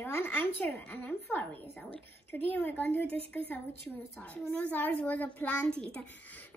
everyone, I'm Sharon and I'm four years old. Today we're going to discuss about Shunosaurus. Shunosaurus was a plant eater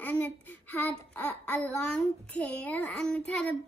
and it had a, a long tail and it had a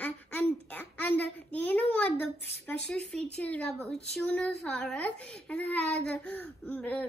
and and, and uh, do you know what the special features about Shunosaurus? It had a uh,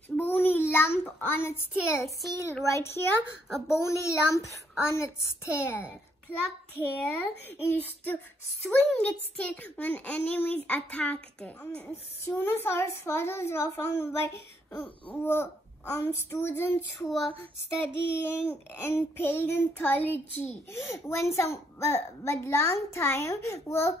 bony lump on its tail. See right here, a bony lump on its tail plucked tail used to swing its tail when enemies attacked it. Um, Shunosaurus fossils were found by uh, um, students who were studying in paleontology. When some, uh, but long time, work,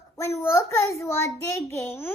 when workers were digging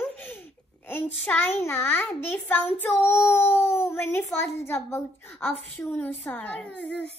in China, they found so fossils about of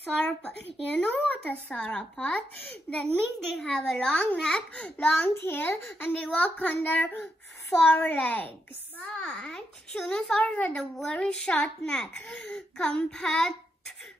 sauropod. You know what a sauropod? That means they have a long neck, long tail, and they walk on their four legs. But Shunosaurus had a very short neck compared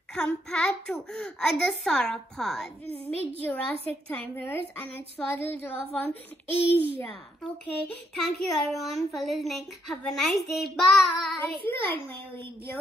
compared to other sauropods mid-Jurassic time periods and its fossils were found Asia. Okay, thank you everyone for listening. Have a nice day. Bye. If you like my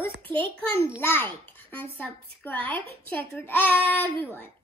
videos, click on like and subscribe. Share with everyone.